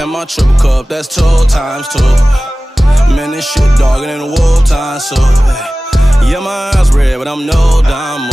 And my triple cup, that's two times two. Man, this shit dogging in the war time, so. Yeah, my eyes red, but I'm no diamond.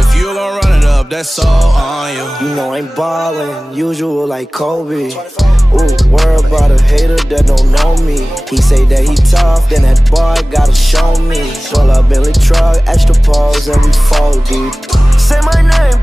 If you gon' run it up, that's all on you. You know I'm ballin', usual like Kobe. Ooh, worry about a hater that don't know me. He say that he tough, then that boy gotta show me. Pull up Billy truck, extra pose, and we fall deep. Say my name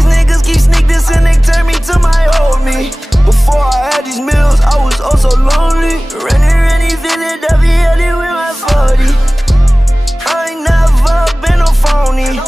These niggas keep sneak this and they turn me to my old me. Before I had these meals, I was oh also lonely. Renny, Renny, Philadelphia, with my 40. I ain't never been no phony.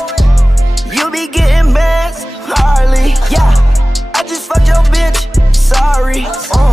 You be getting bands, hardly. Yeah, I just fucked your bitch, sorry. Uh,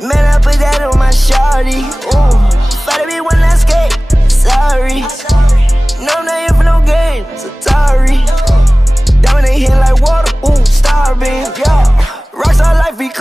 man, I put that on my shawty. Ooh.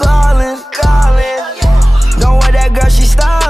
calling. Don't want that girl, she stalling.